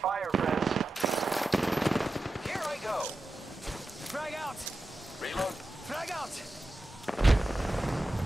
fire, friends. Here I go. Frag out. Reload. Frag out.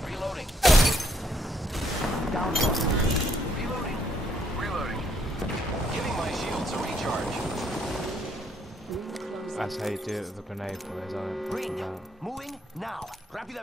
Reloading. Down. Reloading. Reloading. Giving my shields a recharge. That's how you do it with a grenade, boys. On it. Ring. Moving now. Rapid